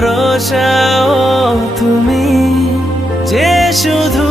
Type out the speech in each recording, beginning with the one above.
ভরসাও তুমি যে শুধু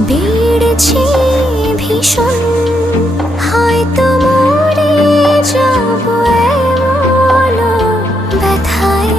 বেড়েছে ভীষণ। হয়তো মরে যাব ব্যথায়।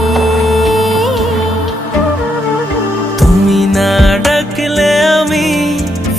তুমি না ডাকলে আমি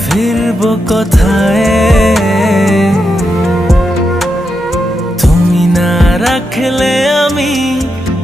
ফিরব কথায়? তুমি না রাখলে আমি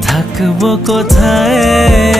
থাকব কোথায়?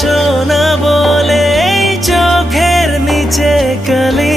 শোনা বলে চোখের নিচে কালি।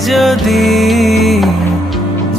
যদি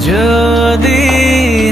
যদি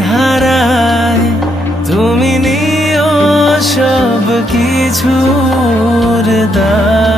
হারায় তুমি নিও সব কিছুর দা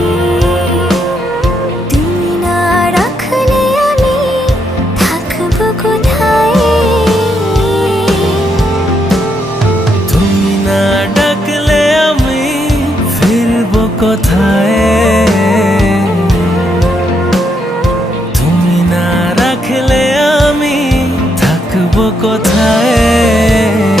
যাব কোথায়?